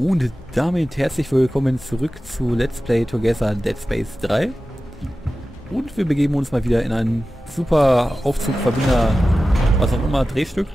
Und damit herzlich willkommen zurück zu Let's Play Together Dead Space 3. Und wir begeben uns mal wieder in ein super Aufzugverbinder, was auch immer, Drehstück.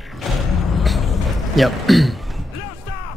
Ja.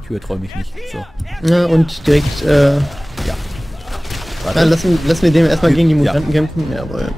Ich überträume mich nicht. So. ja und direkt, äh, Ja. na, Warte. lassen, lassen wir dem erstmal gegen die Ja. Mutanten kämpfen. Jawohl.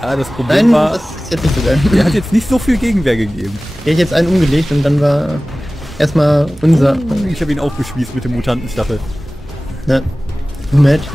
Ah, das Problem Nein, war, das ist jetzt nicht so geil. er hat jetzt nicht so viel Gegenwehr gegeben. Der hat jetzt einen umgelegt und dann war erstmal unser... Ich habe ihn aufgespießt mit dem Mutantenstachel. Ne, Moment.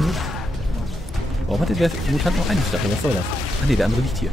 Warum hatte der Mutant noch einen Stachel? Was soll das? Ah ne, der andere liegt hier.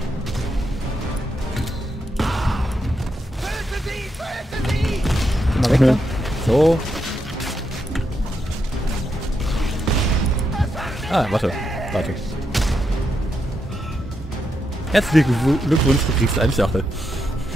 Geh mal weg Ja. da. So. Ah, warte. Warte. Herzlichen Glück- Glückwunsch, du kriegst einen Stachel.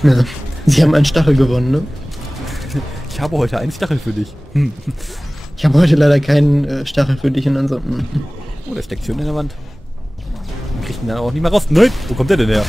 Ja. Sie haben einen Stachel gewonnen, ne? Ich habe heute einen Stachel für dich. Hm. Ich habe heute leider keinen äh, Stachel für dich und ansonsten... Oh, der steckt schon in der Wand. Den kriegt ihn dann auch nicht mehr raus. Nein! Wo kommt der denn her?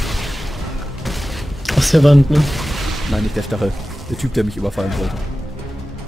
Aus der Wand, ne? Nein, nicht der Stachel. Der Typ, der mich überfallen wollte.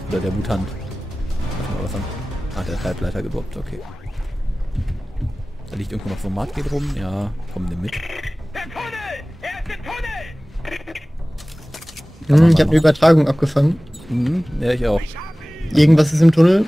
Oder der Mutant. Mal was an. Ah, der hat Halbleiter gedroppt, okay. Da liegt irgendwo noch so ein Matgate rum. Ja, komm, nimm mit. Der Tunnel! Er ist im Tunnel! Hm, ich habe eine Übertragung abgefangen. Mhm, ja, ich auch. Irgendwas ist im Tunnel.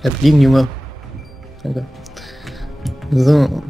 Bleib liegen, Junge. Danke. So.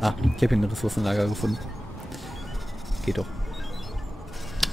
Ah, ich habe hier ein Ressourcenlager gefunden. Geht doch.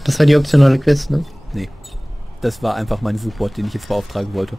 Das war die optionale Quest, ne? Nee. Das war einfach mein Support, den ich jetzt beauftragen wollte.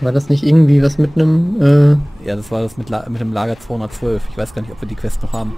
War das nicht irgendwie was mit einem... Äh, Ja, das war das mit, La mit dem Lager 212. Ich weiß gar nicht, ob wir die Quest noch haben.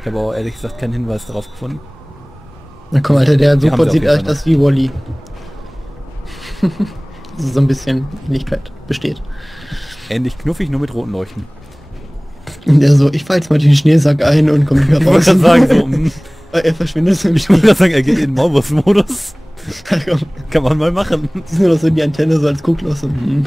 Ich habe auch ehrlich gesagt keinen Hinweis darauf gefunden. na komm, Alter, der Support sie sieht Fall aus wie Wally. so ein bisschen Ähnlichkeit besteht. Ähnlich knuffig, nur mit roten Leuchten. Und der so, ich fahr jetzt mal den Schneesack ein und komm nicht mehr Ich raus. wollte sagen, so, mm, er verschwindet nämlich ich wollte sagen, er geht in den Maulwurf-Modus. Kann man mal machen. Das ist nur noch so die Antenne so als Guckloch. So. hm.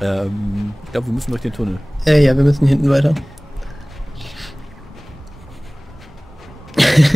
Ähm, ich glaube, wir müssen durch den Tunnel. äh, ja, wir müssen hinten weiter.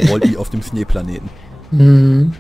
Wally auf dem Schneeplaneten. Hm.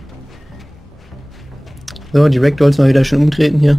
So, die Ragdolls mal wieder schön umtreten hier.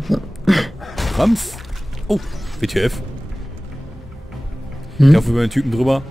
Rams. Oh, WTF. Hm? Ich laufe über den Typen drüber.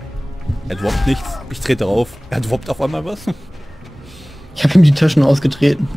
Er droppt nichts. Ich trete drauf. Er droppt auf einmal was. Ich habe ihm die Taschen ausgetreten.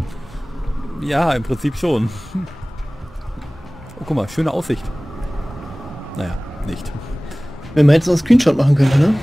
Ja, im Prinzip schon. Oh, guck mal, schöne Aussicht. Naja, nicht. Wenn man jetzt noch einen Screenshot machen könnte, ne?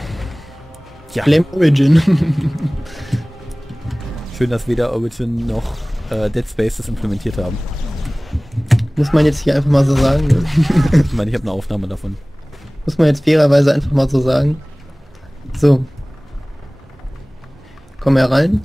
Ja, Flame Origin. schön, dass weder Origin noch äh, Dead Space das implementiert haben. Muss man jetzt hier einfach mal so sagen. Ne? Ich meine, ich habe eine Aufnahme davon. Muss man jetzt fairerweise einfach mal so sagen. So. Komm herein.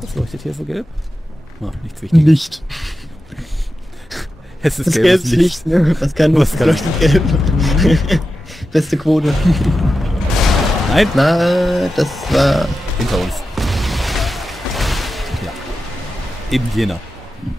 Was leuchtet hier so gelb? Ah, nichts wichtiges. Licht. Es ist Das gelbes gelbe Licht. Licht, ne? Was kann Was das? kann- Leuchtet gelb. Beste Quote. Nein, Na, das war... hinter uns. Ja. Eben jener.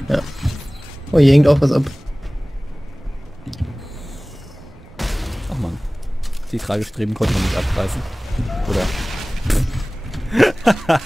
Ja. Oh, hier hängt auch was ab. Ach man. Die Tragestreben konnte man nicht abreißen. Oder?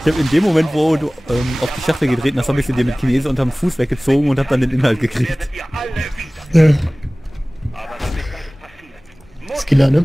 ich habe in dem Moment, wo du ähm, auf die Schachtel getreten hast, habe ich sie dir mit Chinese unterm Fuß weggezogen und habe dann den Inhalt gekriegt. Ja. Skiller, ne?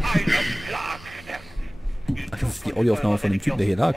Ach, das ist die Audioaufnahme von dem Typen, der hier lag.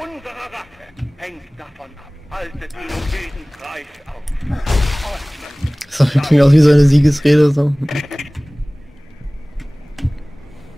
Das klingt auch wie so eine Siegesrede. So.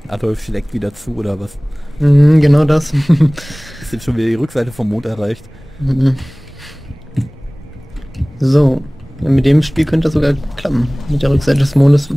Adolf schlägt wieder zu oder was? Mhm, genau das. Ist jetzt schon wieder die Rückseite vom Mond erreicht. so. Mit dem Spiel könnte das sogar klappen. Mit der Rückseite des Mondes.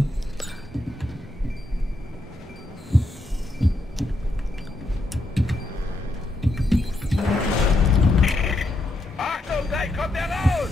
Achtung, gleich kommt er raus!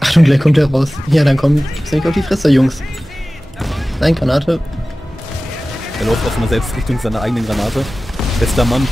Achtung, gleich kommt er raus. Ja, dann kommt nicht auf die Fresse, Jungs. Nein, Granate. Er läuft aus einer selbst Richtung seiner eigenen Granate. Bester Mann.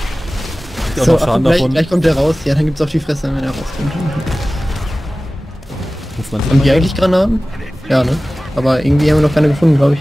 Auch So, noch Schaden gleich, davon. gleich kommt er raus. Ja, dann gibt's auf die Fresse, wenn er rauskommt. Muss man Haben die eigentlich Granaten? Ja, ne? Aber irgendwie haben wir noch keine gefunden, glaube ich.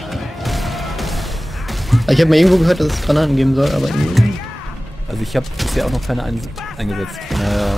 Ich habe mal irgendwo gehört, dass es Granaten geben soll, aber irgendwie... Also ich habe bisher auch noch keine ein eingesetzt. Naja.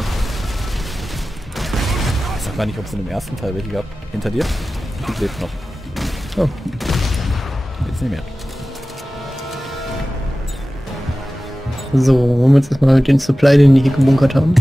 Ich weiß auch gar nicht, ob es in dem ersten Teil welche gab. Hinter dir? Die lebt noch. Oh. Jetzt nicht mehr. So, wollen wir jetzt erstmal den Supply, den die hier gebunkert haben.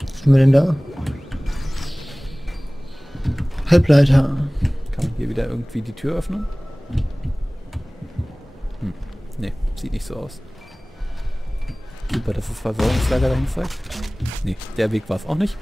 Was haben wir denn da? Halbleiter. Kann man hier wieder irgendwie die Tür öffnen? Hm. Nee, sieht nicht so aus. Super, dass das Versorgungslager dahin zeigt. Nee, der Weg war es auch nicht.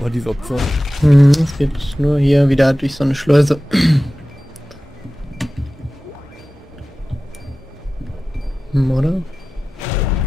Aber diese Option. Hm, es geht nur hier wieder durch so eine Schleuse. Hm, oder?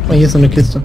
Oh, hier ist so eine Kiste.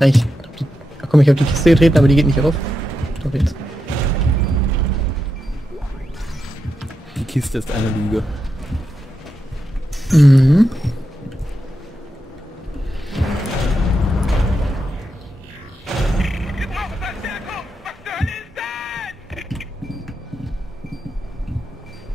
Ja, ich hab die, ach komm, ich habe die Kiste getreten, aber die geht nicht auf. Doch jetzt. Die Kiste ist eine Lüge. Mhm.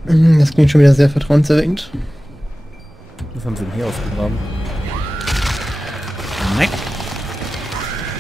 Mhm, Das klingt schon wieder sehr vertrauenserweckend. Haben sie denn hier ausgegraben? Nein.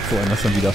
So einer schon wieder.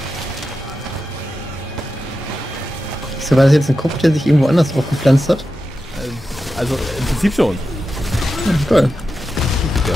So, war das jetzt ein Kopf, der sich irgendwo anders aufgepflanzt hat? Äh, Also im Prinzip schon. Ja, toll. Ja.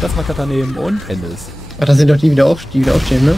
Das mal Cutter nehmen und Ende ist. Ach, das sind doch die wieder, auf, die wieder aufstehen, ne?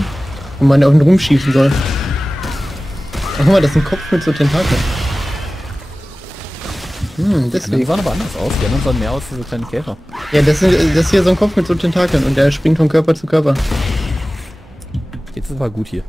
Und man auf den rumschießen soll. Ach, guck mal, das ist ein Kopf mit so Tentakeln. Hm, Die deswegen. sahen aber anders aus. Die anderen sahen mehr aus wie so kleine Käfer. Ja, das, sind, das ist hier so ein Kopf mit so Tentakeln und der springt von Körper zu Körper. Jetzt ist aber gut hier.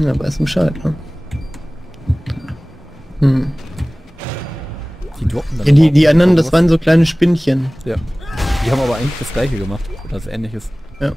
Ja, weiß Bescheid, ne? Hm. Die droppen dann Ja, die, die anderen, das waren so kleine Spinnchen. Ja. Die haben aber eigentlich das gleiche gemacht. Oder das ähnliches. Ja.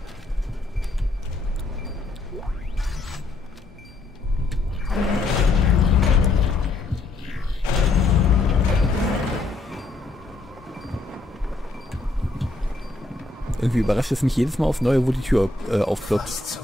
Irgendwie überrascht es mich jedes Mal aufs Neue, wo die Tür äh, aufploppt.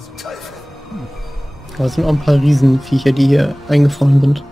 Aber es sind auch ein paar Riesenviecher, die hier eingefroren sind.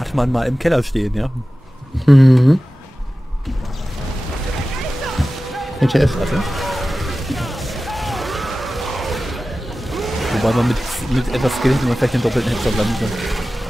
Hat man mal im Keller stehen, ja. Mhm. ETF. Warte. Wobei man mit, mit etwas Skill man vielleicht den doppelten Headshot landen können.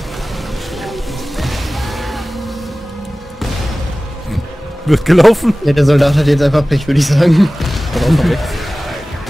Wird gelaufen. Ja, der Soldat hat jetzt einfach Pech, würde ich sagen.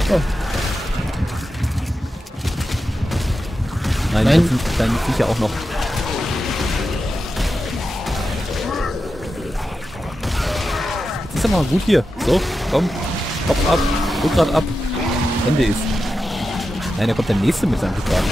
Oh. Nein, Nein. kleine Viecher auch noch. Jetzt ist aber mal gut hier. So, komm. Kopf ab. Rückgrat ab. Ende ist. Nein, da kommt der nächste mit seinem Rückgrat.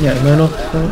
Ja, immer noch. Komm.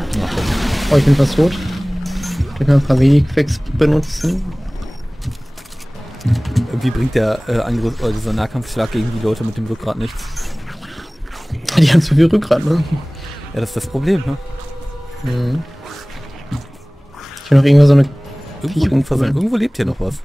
Oh, ich bin fast tot. Ich mal ein paar Medifacts benutzen. Irgendwie bringt der äh, Angriff, oder dieser Nahkampfschlag gegen die Leute mit dem Rückgrat nichts. Die haben zu viel Rückgrat, ne? Ja, das ist das Problem, ne? Mhm. Ich will noch irgendwo so eine... Irgendwo, irgendwo, lebt hier noch was.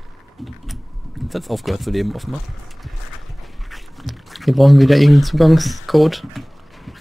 Jetzt hat's aufgehört zu leben, offenbar. Wir brauchen wieder irgendeinen Zugangscode.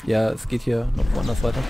Ja, es geht hier noch woanders weiter.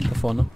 Da vorne.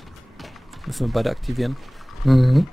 Müssen wir beide aktivieren. Mhm.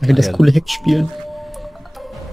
Ich will das ja. coole Hack spielen.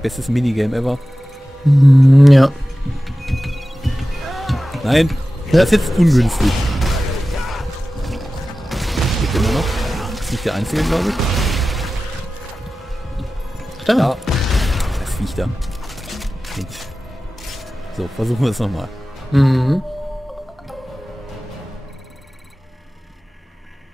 Bestes Minigame ever. Mhm, ja. Nein, Ja. das ist jetzt ungünstig. Geht immer noch. Ist nicht der einzige, glaube ich. Ach, da. Ja. Das Viech da. So, versuchen wir es nochmal. Mhm.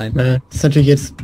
Nein, Äh, das ist natürlich jetzt...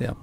der.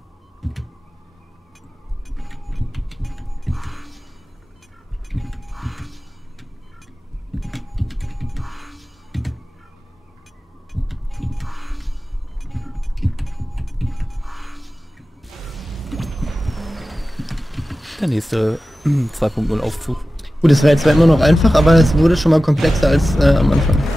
Der nächste 2.0 Aufzug. Gut, es war jetzt zwar immer noch einfach, aber es wurde schon mal komplexer als äh, am Anfang.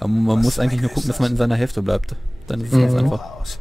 Aber man muss eigentlich nur gucken, dass man in seiner Hälfte bleibt. Dann ist es ganz Mhm. einfach. aus.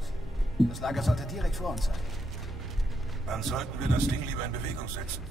Das Lager sollte direkt vor uns sein. Dann sollten wir das Ding lieber in Bewegung setzen.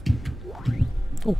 Oh,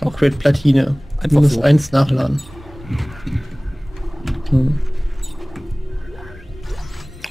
Upgrade Platine. Einfach Minus so. 1 nachladen. Hm.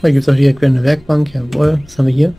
Da gibt es auch direkt wieder eine Werkbank, jawohl. Was haben wir hier?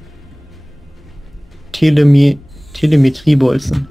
Telemi Telemetriebolzen.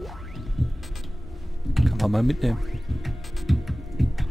kann man mal mitnehmen.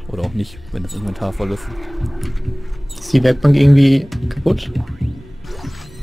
Oder auch nicht, wenn das Inventar voll ist. Ist die Werkbank irgendwie kaputt?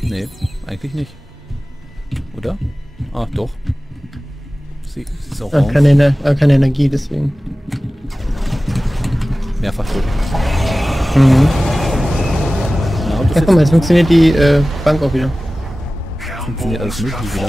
Nee, eigentlich nicht. Oder? Ah, doch. Sie, sie ist auch Ah, keine, Ener ah, keine Energie, deswegen. Mehrfach drücken. Mhm. Ja, und das Ja, guck mal, jetzt funktioniert die äh, Bank auch wieder. funktioniert alles möglich wieder.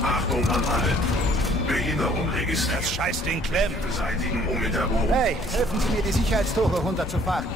Achtung an alle. Behinderung registriert. Das Scheißding klemmt. Beseitigen, um. Hey, helfen Sie mir, die Sicherheitstore runterzufahren.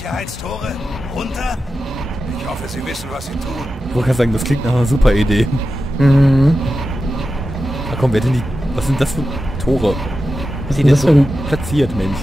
Sicherheitstore? Runter? Ich hoffe, Sie wissen, was Sie tun. Ich wollte gerade sagen, das klingt nach einer super Idee. Mhm. Na komm, wer denn die... Was sind das für Tore? Was denn das so für ein, platziert, Mensch.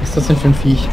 was ist das denn für ein Viech?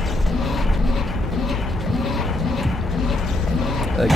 Äh,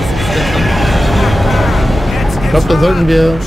Ich glaube, da sollten wir.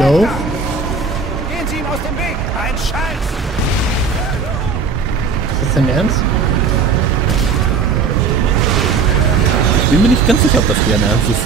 Lauf. Dein Ernst? an? Bin mir nicht ganz sicher, ob das hier ein Ernst ist.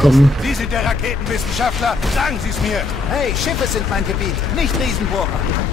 Komm. Sie sind der Raketenwissenschaftler. Sagen Sie es mir. Hey, Schiffe sind mein Gebiet, nicht Riesenbohrer.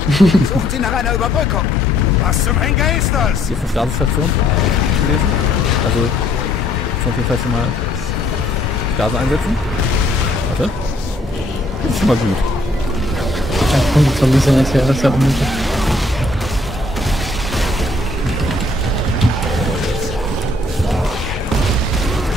Suchen Sie nach einer Überbrückung. Was zum Henker ist das? Hier ist eine gewesen. Also, muss auf jeden Fall schon mal Stase einsetzen. Warte. Das ist schon mal gut. Ja, komm, Zombies sind jetzt her, das ist ja unnötig.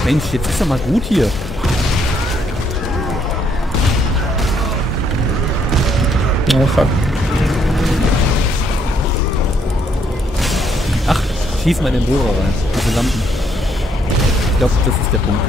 Mensch, jetzt ist doch mal gut hier. Oh fuck. Ach, schieß mal in den Bohrer rein. Diese Lampen. Ich glaube, das ist der Punkt.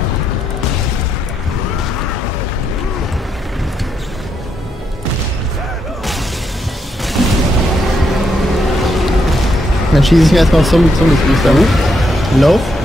Dann schieße ich mir erstmal auf Zombie Zombies, würde ich sagen. Lauf.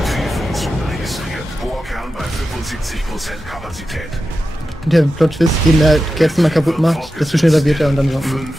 Der Plot-Twist, den er Kerzen mal kaputt macht, desto schneller wird er und dann so. 5,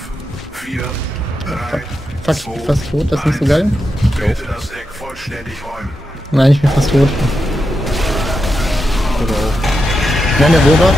4, 3, Fuck, ich bin fast tot, das ist nicht so geil. Nein, ich bin fast tot. Nein, der Bohrer.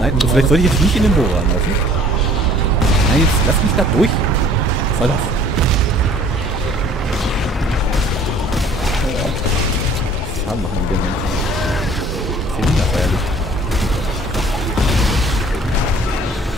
Nein. Vielleicht sollte ich jetzt nicht in den Bohrer anlaufen. Nein, jetzt lass mich da durch. Soll Schaden machen die denn? Zylinder feierlich.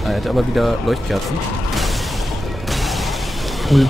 Ah, er hat aber wieder Leuchtkerzen. Cool.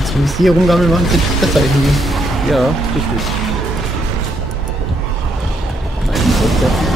Jetzt, wenn ich hier rumgammeln machen, es besser irgendwie. Ja, richtig. Nein, Leuchtkerzen.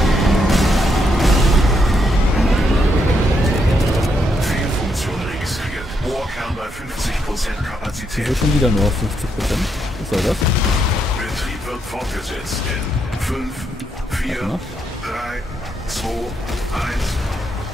Fehlfunktion registriert. Bohrkern bei 50% Kapazität. Wieso schon wieder nur 50 Prozent? Was soll das? Betrieb wird fortgesetzt in 5, 4, Warte mal. 3, 2, 1.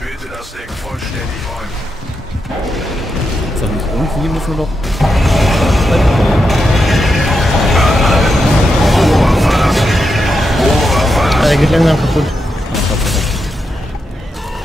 Bitte das Deck vollständig räumen. Doch nicht irgendwie müssen wir doch. Ah, der geht langsam kaputt.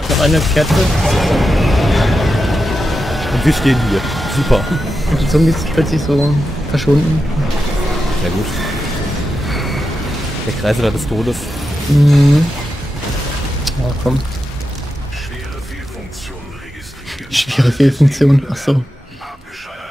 Noch eine Kerze Und wir stehen hier. Super. und die Zombies sind plötzlich so verschwunden. Sehr gut. Der Kreislauf des Todes. Mhm. Oh, komm. Schwere Fehlfunktion registriert. Schwere Fehlfunktion. Ach so.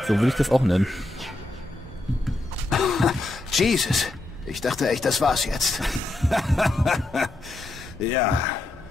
So würde ich das auch nennen. Jesus. Ich dachte echt, das war's jetzt. Ja.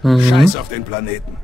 Scheiß auf den Planeten.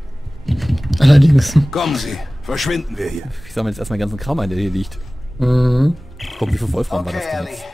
Allerdings. Kommen Sie. Verschwinden wir hier. Ich sammle jetzt erstmal den ganzen Kram ein, der hier liegt. Mhm. Guck, wie viel Wolfram Okay, war das denn jetzt?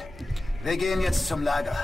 Wir gehen jetzt zum Lager.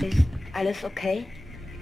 Ist alles okay?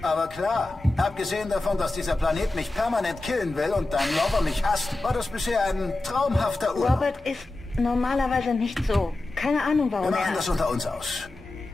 Aber klar, abgesehen davon, dass dieser Planet mich permanent killen will und dein Lover mich hasst, war das bisher ein traumhafter Urlaub. Robert ist normalerweise nicht so. Keine Ahnung, Wir warum machen er... das unter uns aus.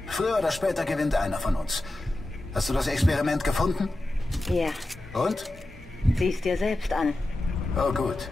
Früher oder später gewinnt einer von uns. Hast du das Experiment gefunden? Ja, Und? Sieh's dir selbst an. Oh gut.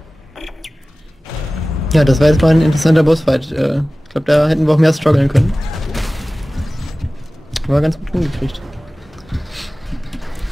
Ja, das war jetzt mal ein interessanter Bossfight. Äh, ich glaube, da hätten wir auch mehr strugglen können. War ganz gut hingekriegt.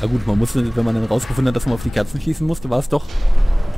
Ja gut, man musste, wenn man dann rausgefunden hat, dass man auf die Kerzen schießen musste, war es doch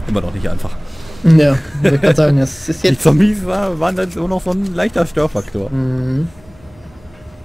immer noch nicht einfach. Ja, ich gerade sagen, das ist Die jetzt... Zombies war, waren dann immer noch so ein leichter Störfaktor. Mhm.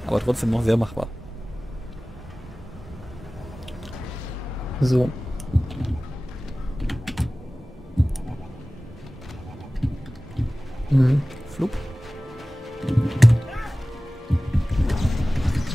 Aber trotzdem noch sehr machbar. So. Mhm. Flup.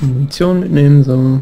Munition mitnehmen, so.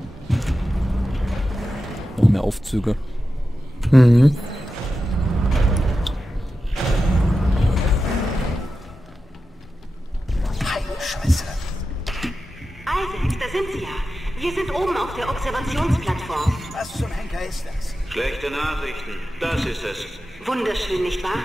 Noch mehr Aufzüge. Mhm. Heile Scheiße. Isaac, da sind Sie ja. Wir sind oben auf der Observationsplattform. Was zum Henker ist das? Schlechte Nachrichten. Das ist es. Wunderschön, nicht wahr?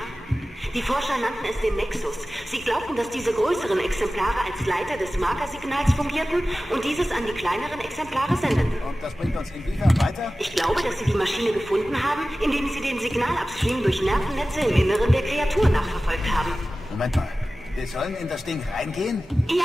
Die Forscher nannten es den Nexus. Sie glaubten, dass diese größeren Exemplare als Leiter des Markersignals fungierten und dieses an die kleineren Exemplare sendeten. Und das bringt uns inwiefern weiter? Ich glaube, dass Sie die Maschine gefunden haben, indem Sie den Signalabstream durch Nervennetze im Inneren der Kreatur nachverfolgt haben. Moment mal. Wir sollen in das Ding reingehen? Ja,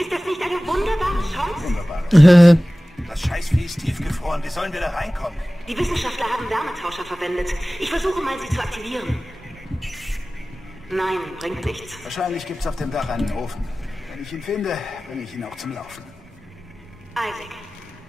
ist das nicht eine wunderbare Chance? Wunderbar. Äh, Das Scheißvieh ist tiefgefroren. Wie sollen wir da reinkommen? Die Wissenschaftler haben Wärmetauscher verwendet. Ich versuche mal, sie zu aktivieren. Nein, bringt nichts. Wahrscheinlich gibt's auf dem Dach einen Ofen. Wenn ich ihn finde, bringe ich ihn auch zum Laufen. Isaac,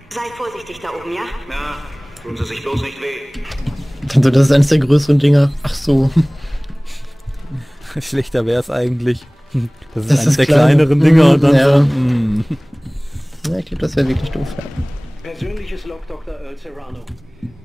sei vorsichtig da oben, ja? Ja, tun Sie sich bloß nicht weh. also das ist eines der größeren Dinger. Ach so. Schlechter wäre es eigentlich. Das ist Das eines ist der klein. kleineren Dinger und dann ja. so, mm. Ja, ich glaube, das wäre wirklich doof. Ja. Persönliches Log Dr. Earl Serrano.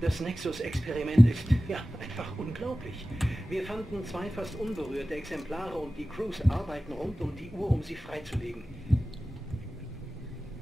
Das Nexus-Experiment ist, ja, einfach unglaublich. Wir fanden zwei fast unberührte Exemplare und die Crews arbeiten rund um die Uhr, um sie freizulegen.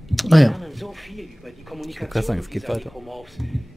Wir Ah ja. lernen so viel über die Kommunikation sagen, es geht weiter.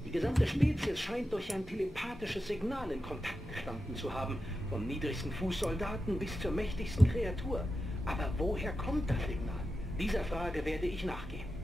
Die gesamte Spezies scheint durch ein telepathisches Signal in Kontakt gestanden zu haben. Vom niedrigsten Fußsoldaten bis zur mächtigsten Kreatur. Aber woher kommt das Signal? Dieser Frage werde ich nachgehen.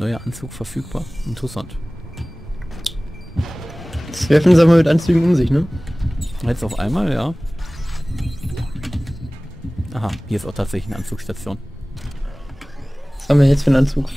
Neuer Anzug verfügbar. Interessant. Das werfen sie aber mit Anzügen um sich, ne? Jetzt auf einmal, ja. Aha, hier ist auch tatsächlich eine Anzugsstation. Was haben wir jetzt für einen Anzug?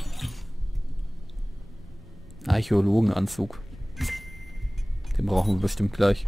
Archäologenanzug. Den brauchen wir bestimmt gleich.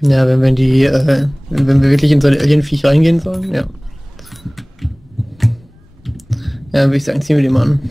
Ja, wenn wir in die, äh, wenn wir wirklich in so ein Alien-Viech reingehen sollen, ja. Ja, würde ich sagen, ziehen wir die mal an.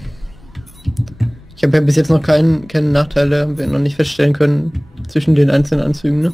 Ich habe ja bis jetzt noch keinen, keine Nachteile, haben wir noch nicht feststellen können zwischen den einzelnen Anzügen, ne?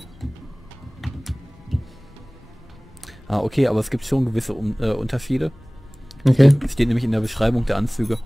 Ah, okay, aber es gibt schon gewisse um, äh, Unterschiede. Okay. Steht nämlich in der Beschreibung der Anzüge.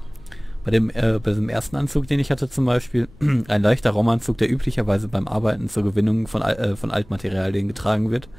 Bei dem, äh, bei dem ersten Anzug, den ich hatte zum Beispiel, ein leichter Raumanzug, der üblicherweise beim Arbeiten zur Gewinnung von, äh, von Altmaterialien getragen wird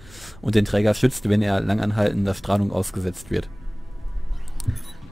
und den Träger schützt, wenn er langanhaltender Strahlung ausgesetzt wird.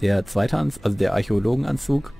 Der zweite Anzug, also der Archäologenanzug,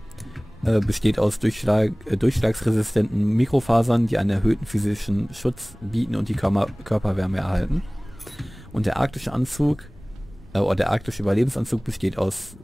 äh, besteht aus Durchschlag, äh, durchschlagsresistenten Mikrofasern, die einen erhöhten physischen Schutz bieten und die Körper, Körperwärme erhalten. Und der arktische Anzug, äh, oder der arktische Überlebensanzug besteht aus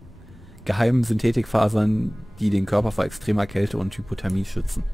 geheimen Synthetikfasern, die den Körper vor extremer Kälte und Hypothermie schützen.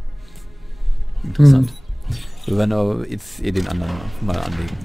Interessant. Wir werden aber jetzt eh den anderen mal anlegen.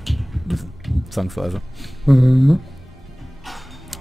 Müssen. Zwangsweise. Mhm.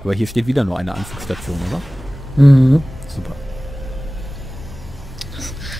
Aber hier steht wieder nur eine Anzugsstation, oder? Mhm. Super.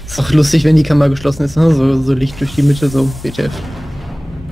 Ist auch lustig, wenn die Kamera geschlossen ist, ne? So, so Licht durch die Mitte, so WTF.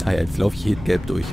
Ah ja, jetzt laufe ich hier gelb durch.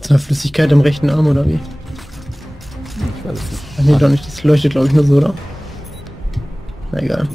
Ist eine Flüssigkeit im rechten Arm oder wie? Ich weiß es nicht. Ach nee, Ah, doch nicht, das leuchtet glaube ich nur so, oder? Na egal.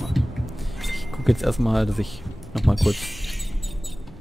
Ich gucke jetzt erstmal, dass ich nochmal kurz...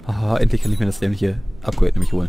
Haha, endlich kann ich mir das dämliche Upgrade nämlich holen.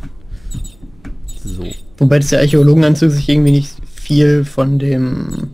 So. Wobei das der Archäologenanzug sich irgendwie nicht viel von dem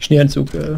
Schneeanzug äh,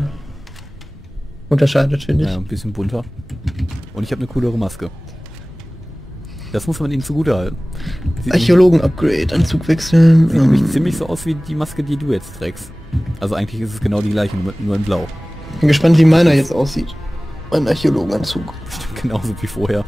unterscheidet, finde ich. Ja, ein bisschen bunter. Und ich habe eine coolere Maske. Das muss man ihnen zugute halten. Sieht nämlich- Archäologen-Upgrade, Anzug wechseln. Sieht nämlich Ähm, ziemlich so aus wie die Maske, die du jetzt trägst. Also eigentlich ist es genau die gleiche, nur, in blau. bin gespannt, wie meiner jetzt aussieht. Mein Archäologenanzug. Bestimmt genauso wie vorher.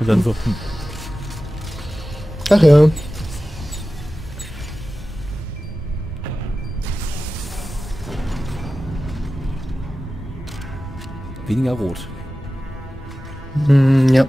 Und dann so, hm, Ach ja. Weniger rot. Hm, ja.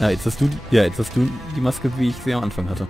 Ja, jetzt hast du, ja, jetzt hast du die Maske, wie ich sie am Anfang hatte.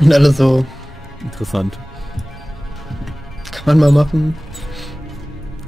Und alles so. Interessant. Kann man mal machen.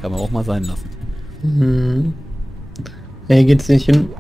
Kann man auch mal sein lassen. Hm. Ja, hier geht's nicht hin.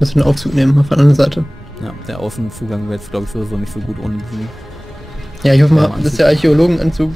Muss einen Aufzug nehmen auf der anderen Seite. Ja, der Außenzugang wäre jetzt, glaube ich, sowieso nicht so gut ohne diesen... Ja, ich hoffe mal, dass der Archäologenanzug...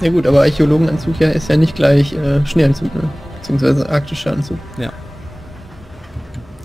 Ja gut, aber Archäologenanzug ja ist ja nicht gleich äh, Schneeanzug, ne? Beziehungsweise arktischer Anzug. Ja.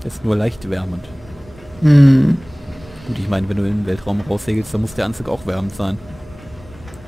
Ist nur leicht wärmend. Hm. Gut, ich meine, wenn du in den Weltraum raussegelst, dann muss der Anzug auch wärmend sein.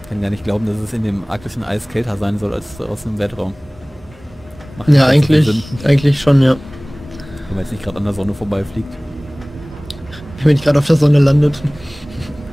Ich kann ja nicht glauben, dass es in dem arktischen Eis kälter sein soll als aus dem Weltraum. Macht Ja, eigentlich, eigentlich schon, ja. Wenn man jetzt nicht gerade an der Sonne vorbeifliegt. Wenn ich gerade auf der Sonne landet.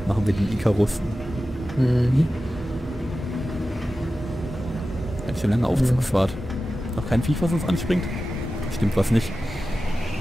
Machen wir den Icarus. Mhm. Ganz schön lange Aufzugsfahrt. Noch kein Viech, was uns anspringt? Stimmt was nicht.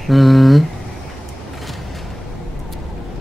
Mhm.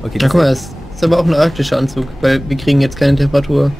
Okay, Na das guck mal, es ist aber auch ein arktischer Anzug, weil wir kriegen jetzt keine Temperatur,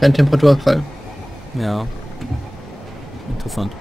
keinen Temperaturabfall. Ja. Interessant. Hm,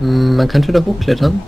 Man könnte da hochklettern.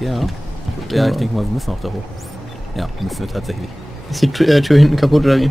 Ja. Ja, ich denke mal, wir müssen auch da hoch. Ja, müssen wir tatsächlich. Ist die Tür, äh, Tür hinten kaputt oder wie?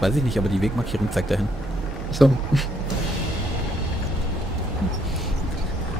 Weiß ich nicht, aber die Wegmarkierung zeigt dahin. So.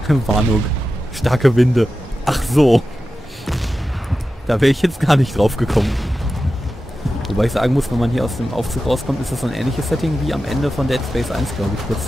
Warnung. Starke Winde. Ach so. Da wäre ich jetzt gar nicht drauf gekommen. Wobei ich sagen muss, wenn man hier aus dem Aufzug rauskommt, ist das so ein ähnliches Setting wie am Ende von Dead Space 1, glaube ich, kurz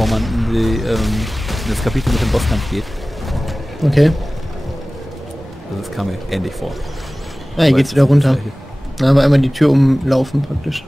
bevor man in, die, ähm, in das Kapitel mit dem Bosskampf geht. Okay. Also das kam mir ähnlich vor. Ah, hier geht's wieder runter. das. Da aber einmal die Tür umlaufen praktisch.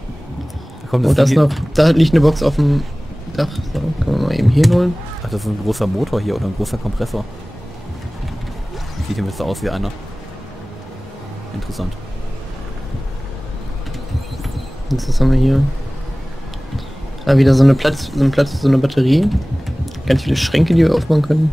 Da kommt das das Ding noch, da liegt eine Box auf dem Dach. So, können wir mal eben hier holen. Ach, das ist ein großer Motor hier oder ein großer Kompressor. Sieht hier so aus wie einer. Interessant. Und was haben wir hier? Ah, wieder so eine Platz, so ein Platz, so eine Batterie. Ganz viele Schränke, die wir aufmachen können.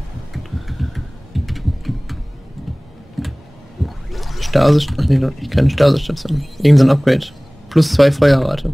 Stase, ach nee, doch nicht, keine Stasestation. Irgend so ein Upgrade. Plus zwei Feuerrate.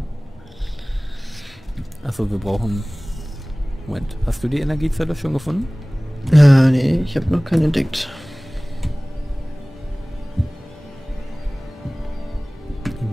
Achso, wir brauchen... Moment, hast du die Energiezelle schon gefunden? Äh, nee, ich habe noch keinen entdeckt.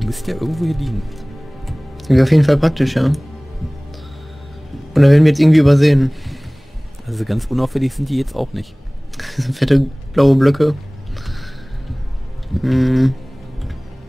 Die müsste ja irgendwo hier liegen. Wäre auf jeden Fall praktisch, ja. Und dann werden wir jetzt irgendwie übersehen. Also ganz unauffällig sind die jetzt auch nicht. fette blaue Blöcke. Hm.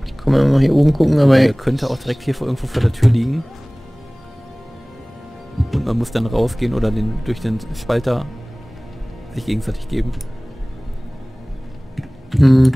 Ich kann mal hier oben gucken, aber Der könnte auch direkt hier vor irgendwo vor der Tür liegen. Und man muss dann rausgehen oder den durch den Spalter sich gegenseitig geben. Hm.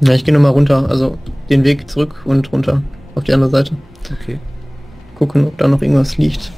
Ja, ich gehe nochmal runter, also den Weg zurück und runter auf die andere Seite. Okay. Gucken, ob da noch irgendwas liegt.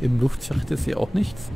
Im Luftschacht ist hier auch nichts.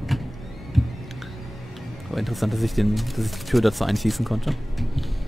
Aber interessant, dass ich den, dass ich die Tür dazu einschießen konnte.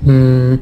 Hm.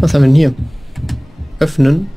Was haben wir denn hier? Öffnen.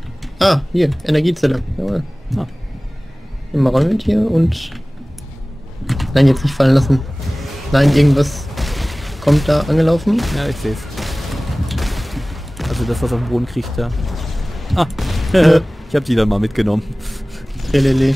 Ah, hier, Energiezelle. Jawohl. Ah. Immer räumen hier und... Nein, jetzt nicht fallen lassen. Nein, irgendwas kommt da angelaufen. Ja, ich sehe es. Also das, was auf dem Boden kriecht da. Ah, ich habe die dann mal mitgenommen. Trelele.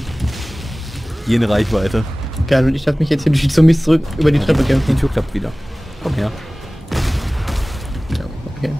Jene Reichweite. Geil, und ich darf mich jetzt hier durch die Zombies zurück über die Treppe Die kämpfen. Tür klappt wieder. Komm her. Ja, okay.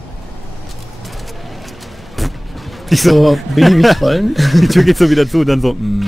So, beliebig fallen. Die Tür geht so wieder zu und dann so. Mm.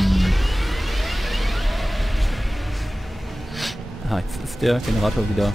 Ah, jetzt ist der Generator wieder.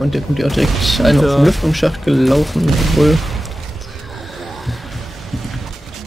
Und der kommt ja auch direkt einer aus dem Lüftungsschacht gelaufen, obwohl...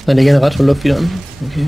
Nein, der Generator läuft wieder an. Okay.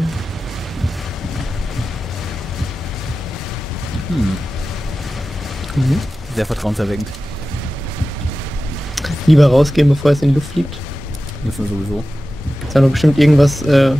Sehr vertrauenserweckend. Lieber rausgehen, bevor es in die Luft fliegt. Müssen wir sowieso. Ist ja noch bestimmt irgendwas äh,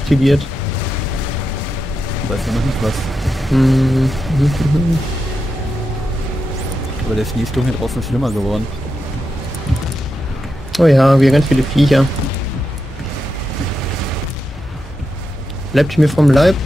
aktiviert. weiß ja noch nicht was. Aber der Schneesturm hier draußen schlimmer geworden. Oh ja, wieder ganz viele Viecher. Bleibt mir vom Leib.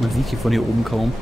Man sieht hier von hier oben kaum.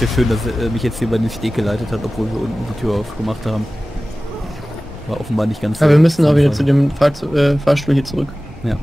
Ist ja schön, dass er äh, mich jetzt hier bei den Steg geleitet hat, obwohl wir unten die Tür aufgemacht haben. War offenbar nicht ganz Aber wir müssen auch wieder zu dem Fahrzu äh, Fahrstuhl hier zurück. Ja.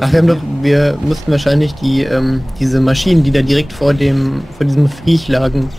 Ach, wir haben doch, wir mussten wahrscheinlich die, ähm, diese Maschinen, die da direkt vor dem, vor diesem Viech lagen,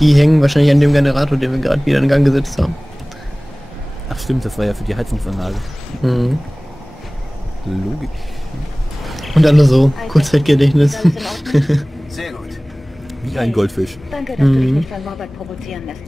die hängen wahrscheinlich an dem Generator, den wir gerade wieder in Gang gesetzt haben. Ach stimmt, das war ja für die Heizungsanlage. Mhm. Logisch. Und dann nur so, Kurzzeitgedächtnis. Sehr gut. Wie ein Goldfisch. Danke, dass du dich Mhm. nicht von Norbert provozieren lässt.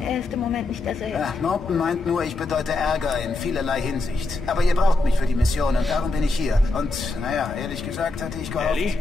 Er ist im Moment nicht das er Ja. Norton meint nur, ich bedeute Ärger in vielerlei Hinsicht. Aber ihr braucht mich für die Mission und darum bin ich hier. Und, naja, ehrlich gesagt hatte ich gehofft... Ellie?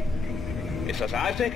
Ist das Isaac?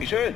Wie schön.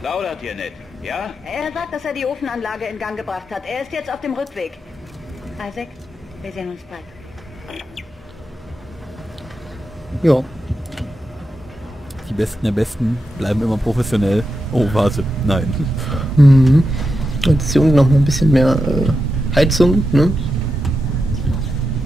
Plaudert ihr nicht, ja? Er sagt, dass er die Ofenanlage in Gang gebracht hat. Er ist jetzt auf dem Rückweg. Isaac, wir sehen uns bald. Ja. Die Besten der Besten bleiben immer professionell. Oh, warte. Nein. Mhm. Jetzt ist hier unten noch mal ein bisschen mehr äh, Heizung, ne?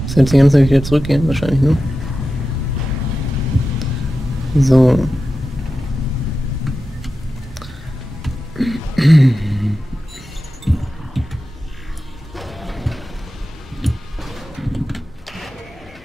Muss jetzt die ganze Zeit wieder zurückgehen wahrscheinlich, ne? So.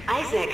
Isaac,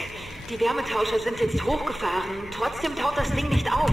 die Wärmetauscher sind jetzt hochgefahren. Trotzdem taut das Ding nicht auf.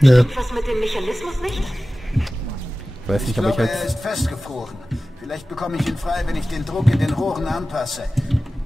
Ja. Stimmt was mit dem Mechanismus nicht? Ich weiß Ich nicht, ich glaube, er halt... ist festgefroren. Vielleicht bekomme ich ihn frei, wenn ich den Druck in den Rohren anpasse.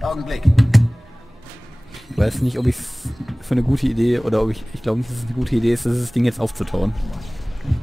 Augenblick. Ich weiß nicht, ob ich es für eine gute Idee oder ob ich... Ich glaube nicht, dass es eine gute Idee ist, das Ding jetzt aufzutauen.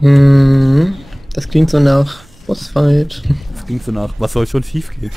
Mhm. Das klingt so nach Bossfight. Das klingt so nach, was soll schon schief gehen?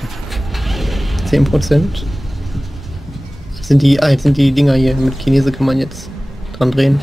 10%. Das sind die, ah, jetzt sind die Dinger hier. Mit Chinese kann man jetzt dran drehen.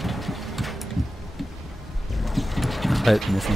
Halten müssen.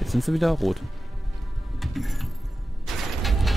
Jetzt sind sie wieder rot.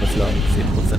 Das lagen 10%.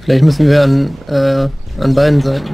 Vielleicht müssen wir an, äh, an beiden Seiten.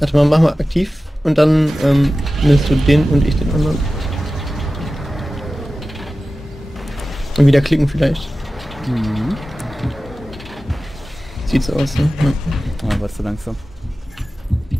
Warte mal, mach mal aktiv und dann ähm, nimmst du den und ich den anderen. Und wieder klicken vielleicht. Sieht so aus, ne? Ja. Ah, warte so langsam.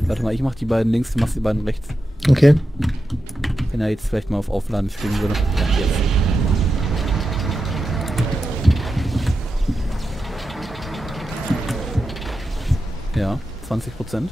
Warte mal, ich mach die beiden links, du machst die beiden rechts. Okay. Wenn er jetzt vielleicht mal auf Aufladen springen würde. Ja, 20 Prozent.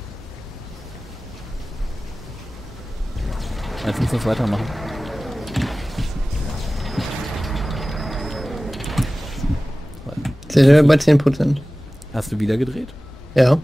Jetzt müssen wir es weitermachen. Seid ihr bei 10%. Hast du wieder gedreht? Ja.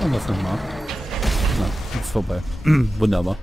Machen wir es nochmal. Na, ist vorbei. Wunderbar.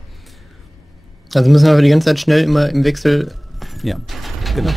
Also müssen wir aber die ganze Zeit schnell immer im Wechsel. Ja, genau.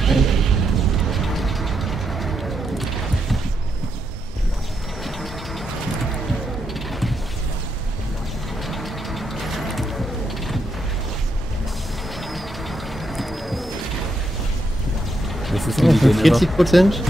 Das ist Ja, wie die gehen 40 Prozent.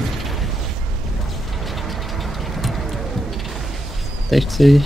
60.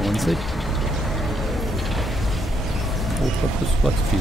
immer 90. Oh Gott, das war zu viel.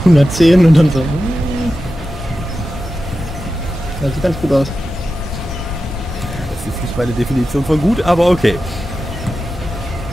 110 und dann so. Das sieht ganz gut aus. Das ist nicht meine Definition von gut, aber okay.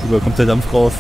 Überall kommt der Dampf raus.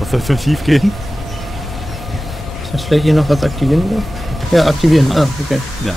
Was soll schon schief gehen? Ist das vielleicht hier noch was aktivieren? Oder? Ja, aktivieren. Ah, okay. Ja,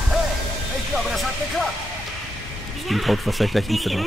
Ich glaube, das hat geklappt. das Ding taut wahrscheinlich gleich instant.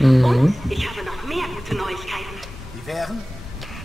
Mhm. Und ich habe noch mehr gute Neuigkeiten. Die wären?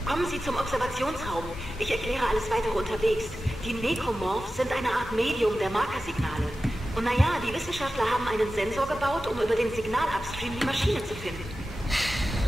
Kommen Sie zum Observationsraum. Ich erkläre alles weitere unterwegs. Die Necromorphs sind eine Art Medium der Markersignale. Und naja, die Wissenschaftler haben einen Sensor gebaut, um über den Signalupstream die Maschine zu finden.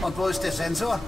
Und wo ist der Sensor?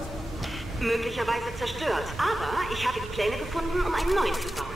Möglicherweise zerstört, aber ich habe die Pläne gefunden, um einen neuen zu bauen.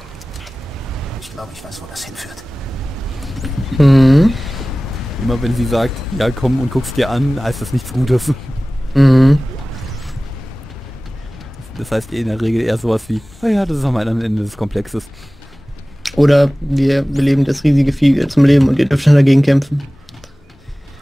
Ich glaube, ich weiß, wo das hinführt. Mhm. Immer wenn sie sagt, ja komm und guckst dir an, heißt das nichts Gutes. Mhm. Das heißt in der Regel eher sowas wie, oh ja, das ist am anderen Ende des Komplexes. Oder wir beleben das riesige Vieh zum Leben und ihr dürft dann dagegen kämpfen.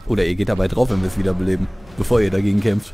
Oder ihr geht dabei drauf, wenn wir es wiederbeleben, bevor ihr dagegen kämpft.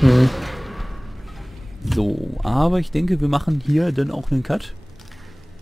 Mhm. So, aber ich denke, wir machen hier dann auch einen Cut.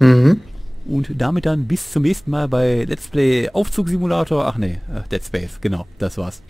Mhm. Und damit dann bis zum nächsten Mal bei Let's Play Aufzugsimulator. Ach nee, äh, Dead Space, genau, das war's.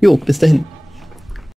Jo, bis dahin.